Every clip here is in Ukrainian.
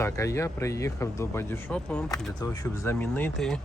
Так, а я приїхав до бодішопу для того, щоб замінити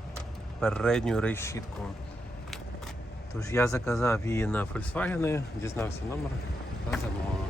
передню решітку. Тож я заказав її на Volkswagen, дізнався номер та замовив.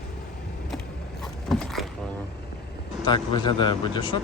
Так виглядає бодішоп.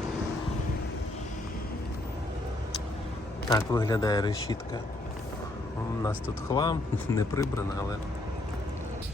Так виглядає решітка. У нас тут хлам, не прибрано, але.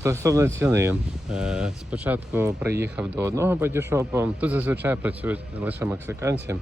Стосовно ціни, Е, спочатку приїхав до одного бодішопу. Тут зазвичай працюють лише мексиканці.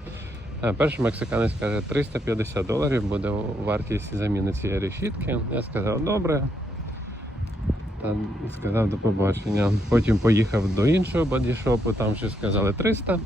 Е, Перший мексиканець каже 350 доларів буде вартість заміни цієї решітки. Я сказав добре. Та сказав до побачення. Потім поїхав до іншого бодішопу, там ще сказали 300.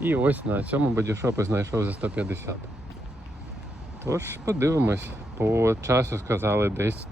І ось на цьому бодішопу знайшов за 150. Тож подивимось. По часу сказали десь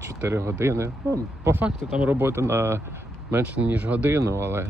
4 години. Ну, по факту там робота на менше ніж годину, але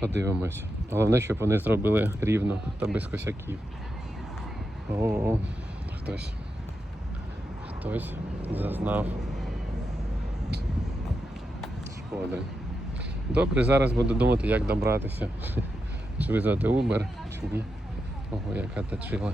подивимось. Головне, щоб вони зробили рівно та без косяків. О, хтось. Хтось зазнав шкоди. Добре, зараз буду думати, як добратися. Чи визвати Uber, чи ні. Ого, яка точила.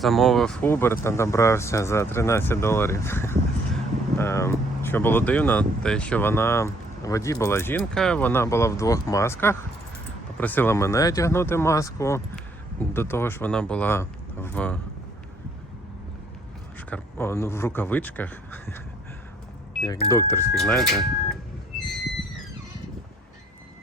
Замовив Uber та добрався за 13 доларів. Ем, Що було дивно, те, що вона водій була жінка, вона була в двох масках. Попросила мене одягнути маску. До того ж вона була в шкарп... О, ну, в рукавичках, як докторських, знаєте.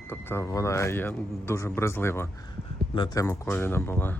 Тобто вона є дуже брезлива на тему ковіна була.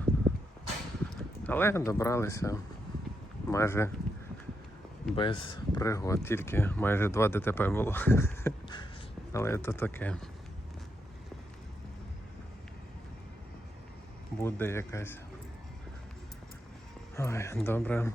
Але добралися майже без пригод, тільки майже два ДТП було. Але то таке. Буде якась. Ой, добре,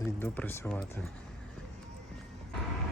йду працювати.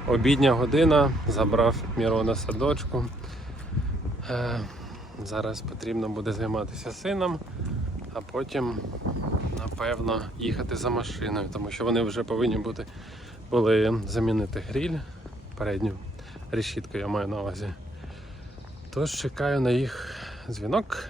Обідня година, забрав Мірона з садочку. Е, зараз потрібно буде займатися сином, а потім, напевно, їхати за машиною, тому що вони вже повинні бути були замінити гріль передню решітку, я маю на увазі. Тож чекаю на їх дзвінок,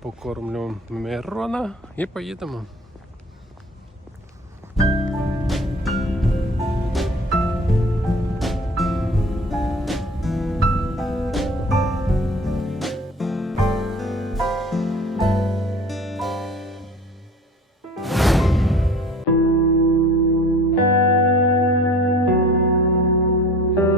покормлю Мирона і поїдемо.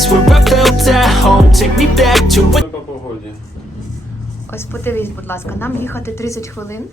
Place where I felt at home. Take me back to по погоді. Ось подивись, будь ласка, нам їхати 30 хвилин.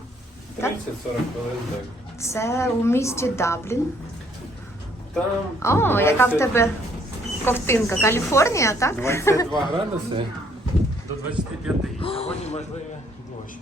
30-40 хвилин так. Це у місті Даблін. Там О, яка в 20 тебе ковтинка. Каліфорнія, так? 22 градуси до 25. Сьогодні можливо дощ.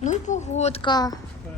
Ну і погодка.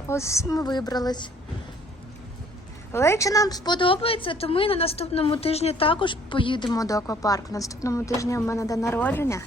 Ось ми вибрались. Але якщо нам сподобається, то ми на наступному тижні також поїдемо до аквапарку. На наступному тижні у мене день народження.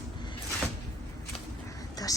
Тож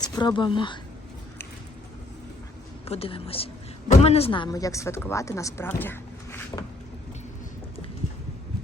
спробуємо. Подивимось. Бо ми не знаємо, як святкувати насправді.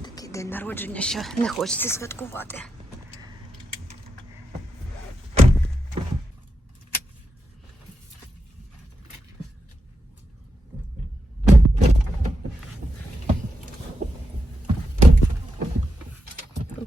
Такий день народження, що не хочеться святкувати.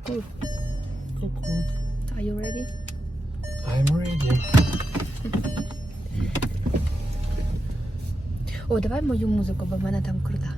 Ку-ку. Are you ready? I'm ready. О, давай мою музику, бо в мене там крута.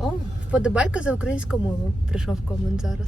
О, вподобайка за українську мову. Прийшов комент зараз.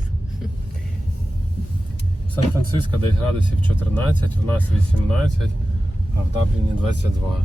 В Сан-Франциско десь градусів 14, у нас 18, а в Дабліні 22.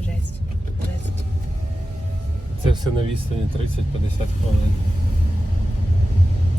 Жесть. Жесть. Це все на відстані 30-50 хвилин.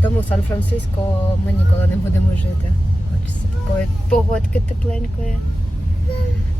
Тому в Сан-Франциско ми ніколи не будемо жити. Хочеться такої погодки тепленької.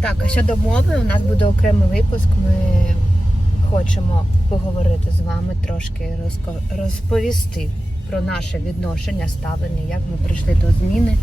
Так, а щодо мови, у нас буде окремий випуск. Ми хочемо поговорити з вами трошки розповісти про наше відношення, ставлення, як ми прийшли до зміни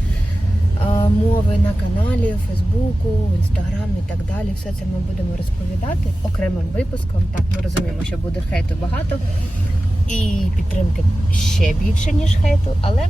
мови на каналі, Фейсбуку, в Інстаграм і так далі. Все це ми будемо розповідати окремим випуском. Так, ми розуміємо, що буде хейту багато і підтримки ще більше, ніж хейту, але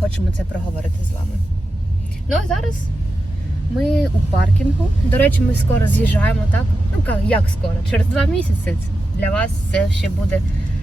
хочемо це проговорити з вами. Ну а зараз ми у паркінгу. До речі, ми скоро з'їжджаємо, так? Ну як скоро? Через два місяці. Для вас це ще буде,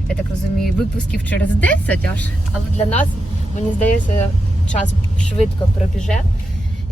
я так розумію, випусків через 10 аж. Але для нас, мені здається, час швидко пробіже.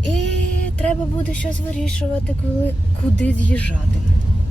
І треба буде щось вирішувати, коли куди з'їжджати.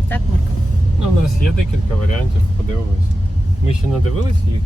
Так, Марко? Ну, у нас є декілька варіантів, подивимось. Ми ще не дивилися їх.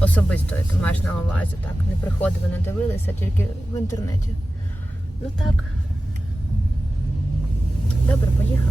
Особисто ти маєш на увазі, так. Не приходили, не дивилися, тільки в інтернеті. Ну так. Добре, поїхали.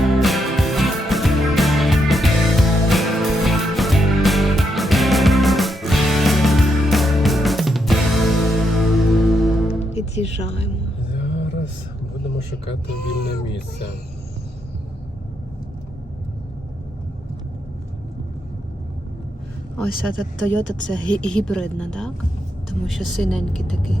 Ось ця Toyota це гі- гібридна, так? Тому що синенький такий.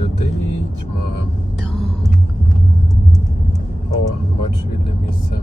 Людей тьма. Так. О, бачу вільне місце.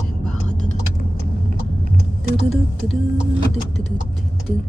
Так багато тут. Ту-ду-ду-ду-ду, ду-ду-ду-ду-ду-ду.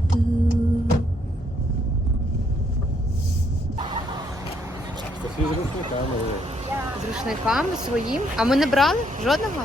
З рушниками. Своїм. А ми не брали жодного?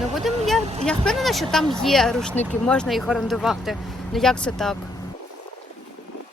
Ну будемо. Я, я впевнена, що там є рушники, можна їх орендувати. Ну як це так?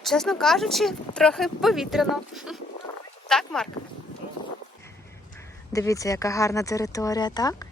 Чесно кажучи, трохи повітряно. Так, Марк? Дивіться, яка гарна територія, так?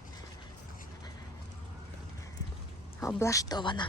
Облаштована.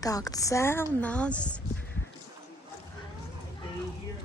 Так, це у нас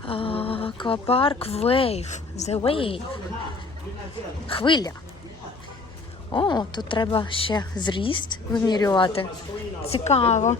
аквапарк Wave. The Wave. Хвиля. О, тут треба ще зріст вимірювати. Цікаво.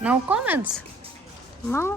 No comments? No?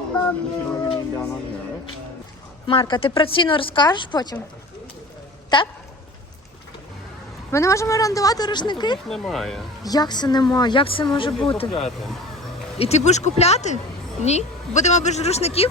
Марка, ти про ціну розкажеш потім? Так? Ми не можемо орендувати рушники? Їх немає. Як це немає? Як це може бути? Купляти. І ти будеш купляти? Ні? Будемо без рушників?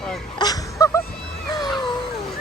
Так.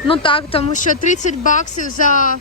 ну так, тому що 30 баксів за.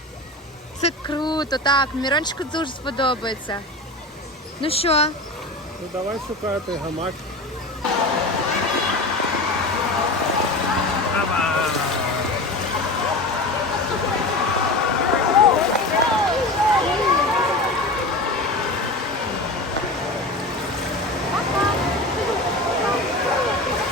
Це круто, так. Мірончику дуже сподобається. Ну що, Ну давай шукати гамак.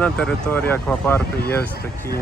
На території аквапарку є ось такі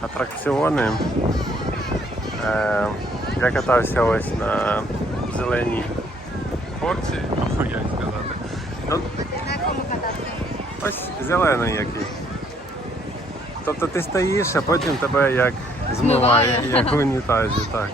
атракціони. Е, я катався ось на зеленій горці, або як сказати. Ну, ось зелений який. Тобто ти стоїш, а потім тебе як змиває, як в унітазі. Так.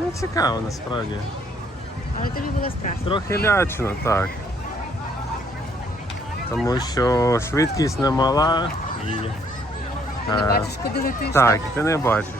Ну цікаво насправді. Але тобі було страшно. Трохи лячно, так. Тому що швидкість немала і. Ти не е, бачиш, куди летиш. Так, ти не бачиш.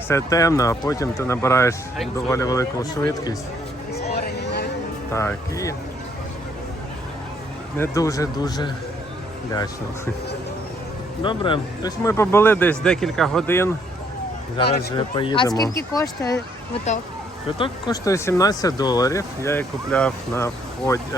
Все темно, а потім ти набираєш доволі велику швидкість. Так, і не дуже-дуже лячно. Добре, ось ми побули десь декілька годин. Зараз вже поїдемо. А скільки коштує квиток? Квиток коштує 17 доларів. Я її купляв на,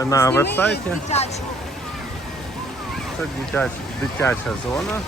на вебсайті. Це дитяча, дитяча зона.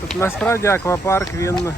Тут насправді аквапарк він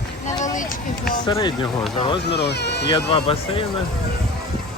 середнього за розміру. Є два басейни.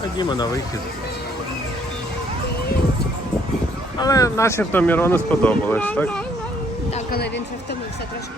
Ходімо на вихід. Але начебто Мірону сподобалось, так? Так, але він вже втомився трошки.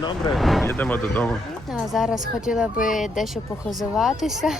Добре, їдемо додому. А Зараз хотіла би дещо похизуватися.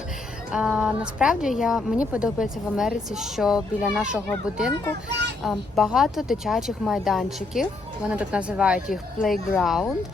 А, насправді я мені подобається в Америці, що біля нашого будинку а, багато дитячих майданчиків. Вони тут називають їх playground.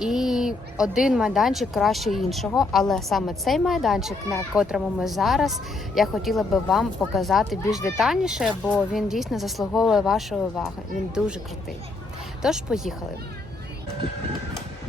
І один майданчик краще іншого, але саме цей майданчик, на котрому ми зараз, я хотіла би вам показати більш детальніше, бо він дійсно заслуговує вашої уваги. Він дуже крутий. Тож поїхали.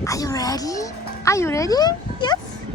Are you ready? Are you ready? Yes?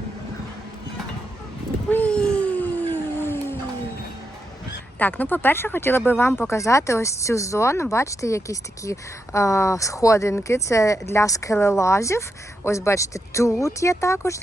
Так, ну по-перше, хотіла би вам показати ось цю зону. Бачите, якісь такі е, сходинки. Це для скелелазів. Ось бачите, тут є також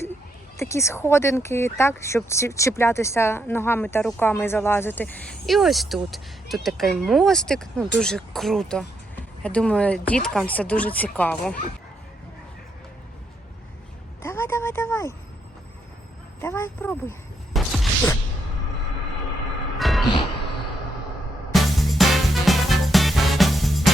такі сходинки, так, щоб чіплятися ногами та руками і залазити. І ось тут. Тут такий мостик, ну дуже круто. Я думаю, діткам це дуже цікаво. Давай, давай, давай. Давай, пробуй.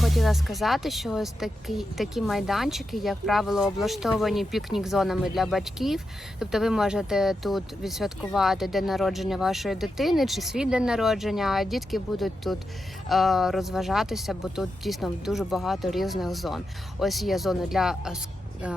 Хотіла сказати, що ось такі, такі майданчики, як правило, облаштовані пікнік-зонами для батьків. Тобто ви можете тут відсвяткувати день народження вашої дитини чи свій день народження. А дітки будуть тут е, розважатися, бо тут дійсно дуже багато різних зон. Ось є зони для е,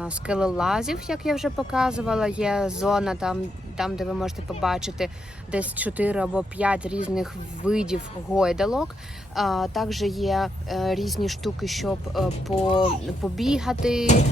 скелелазів, як я вже показувала. Є зона там, там, де ви можете побачити десь 4 або 5 різних видів гойдалок. А, також є е, різні штуки, щоб е, побігати.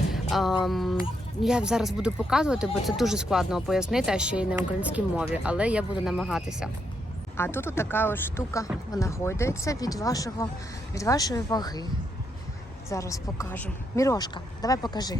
Я зараз буду показувати, бо це дуже складно пояснити, а ще й на українській мові, але я буду намагатися. А тут така ось штука, вона гойдається від вашого від вашої ваги. Зараз покажу. Мірошка, давай покажи.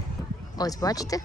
Ось, бачите?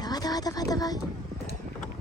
Давай, давай, давай, давай.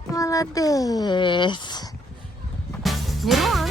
Молодець. Мірон.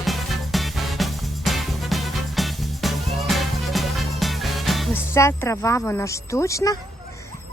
Ось ця трава, вона штучна.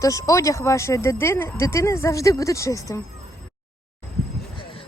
Тож одяг вашої дитини, дитини завжди буде чистим.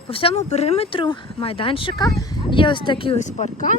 По всьому периметру майданчика є ось такий ось паркан,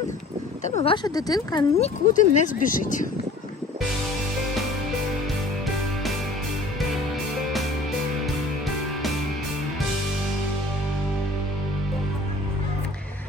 тому ваша дитинка нікуди не збіжить.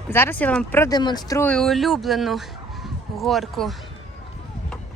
Зараз я вам продемонструю улюблену горку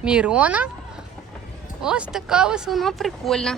Мірона. Ось така ось вона прикольна.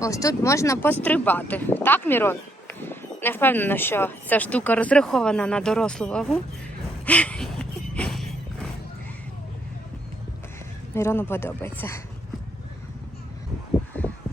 Ось тут можна пострибати. Так, Мірон? Не впевнена, що ця штука розрахована на дорослу вагу. Мірону подобається.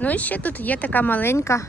Ну і ще тут є така маленька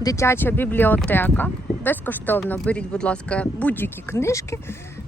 дитяча бібліотека. Безкоштовно беріть, будь ласка, будь-які книжки,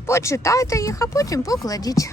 почитайте їх, а потім покладіть.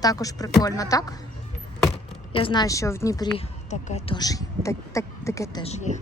Також прикольно, так? Я знаю, що в Дніпрі таке теж, так, так, таке теж є.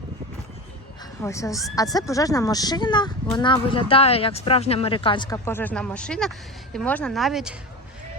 Ось, ось. А це пожежна машина. Вона виглядає як справжня американська пожежна машина, і можна навіть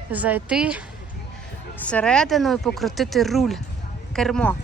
зайти всередину і покрутити руль, кермо.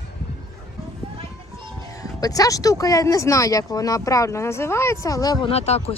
Оця штука, я не знаю, як вона правильно називається, але вона також,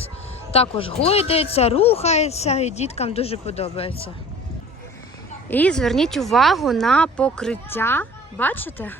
також гойдається, рухається і діткам дуже подобається. І зверніть увагу на покриття. Бачите?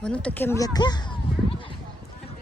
Воно таке м'яке.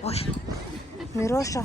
Ой, Міроша,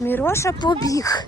Міроша побіг.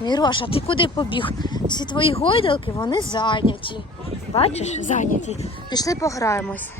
Міроша, ти куди побіг? Всі твої гойдалки, вони зайняті. Бачиш, зайняті. Пішли пограємось.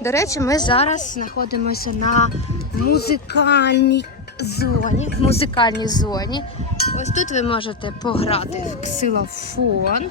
До речі, ми зараз знаходимося на музикальній зоні. В музикальній зоні. Ось тут ви можете пограти в ксилофон.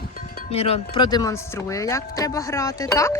Мірон продемонструє, як треба грати, так?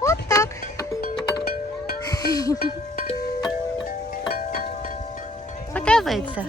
От так. Подивіться.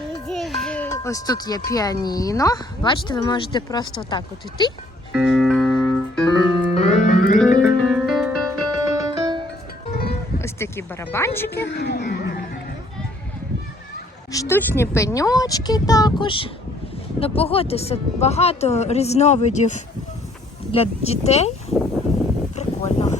Ось тут є піаніно. Бачите, ви можете просто так от іти. такі барабанчики. Штучні пеньочки також. Ну, погодьтеся, багато різновидів для дітей. Прикольно.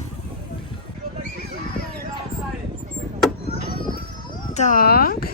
Так.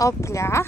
Опля.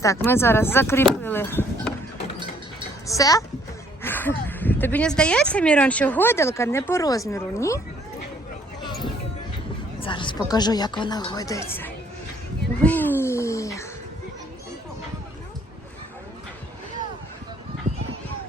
Так, ми зараз закріпили. Все? Тобі не здається, Мірон, що гойдалка не по розміру, ні? Зараз покажу, як вона гойдається. Уи.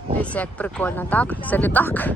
Дивіться, як прикольно, так? Це літак.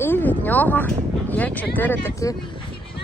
І від нього є чотири такі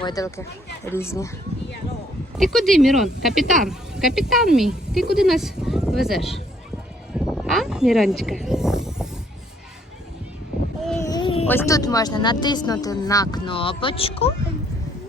гойдалки різні. Ти куди, Мірон? Капітан? Капітан мій, ти куди нас везеш? А, Міронечка? Ось тут можна натиснути на кнопочку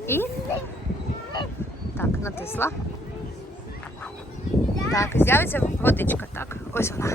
і так, натисла. Так, з'явиться водичка. Так, ось вона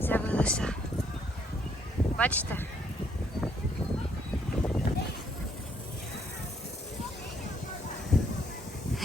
з'явилася. Бачите?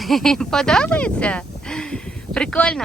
Подобається? Прикольно.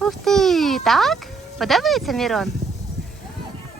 Ух ти, так? Подобається Мірон?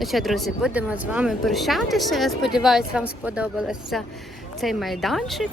Ну що, друзі, будемо з вами прощатися. Я сподіваюся, вам сподобався цей майданчик.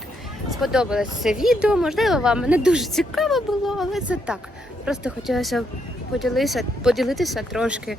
Сподобалось це відео. Можливо, вам не дуже цікаво було, але це так. Просто хотілося поділитися, поділитися трошки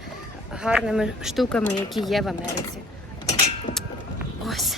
гарними штуками, які є в Америці. Ось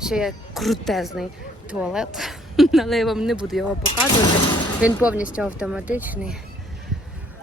ще є крутезний туалет. Але я вам не буду його показувати. Він повністю автоматичний.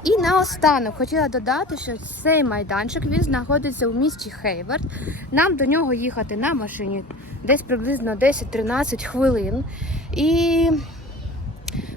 І наостанок хотіла додати, що цей майданчик він знаходиться у місті Хейвард. Нам до нього їхати на машині десь приблизно 10-13 хвилин. І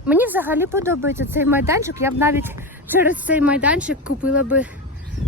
мені взагалі подобається цей майданчик. Я б навіть через цей майданчик купила би,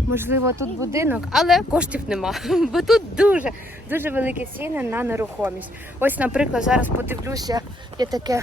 можливо, тут будинок, але коштів нема. Бо тут дуже дуже великі ціни на нерухомість. Ось, наприклад, зараз подивлюся, є таке,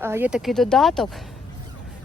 е, є такий додаток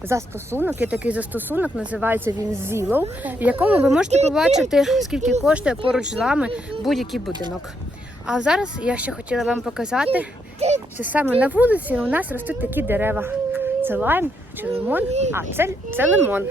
застосунок. Є такий застосунок, називається він Zillow, в якому ви можете побачити, скільки коштує поруч з вами будь-який будинок. А зараз я ще хотіла вам показати, що саме на вулиці у нас ростуть такі дерева. Це лайм чи лимон? А, це, це лимон.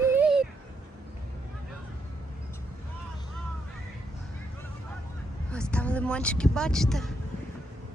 Ось там лимончики, бачите?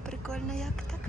Прикольно як так.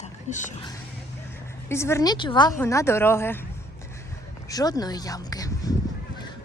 Так, і що? І зверніть увагу на дороги. Жодної ямки.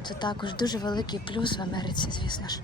Це також дуже великий плюс в Америці, звісно ж.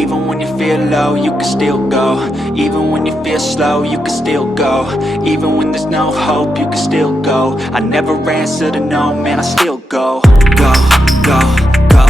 Even when you feel low, you can still go. Even when you feel slow, you can still go. Even when there's no hope, you can still go. I never answer to no, man, I still go. Go, go, go,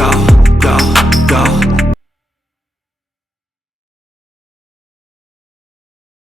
go, go, go.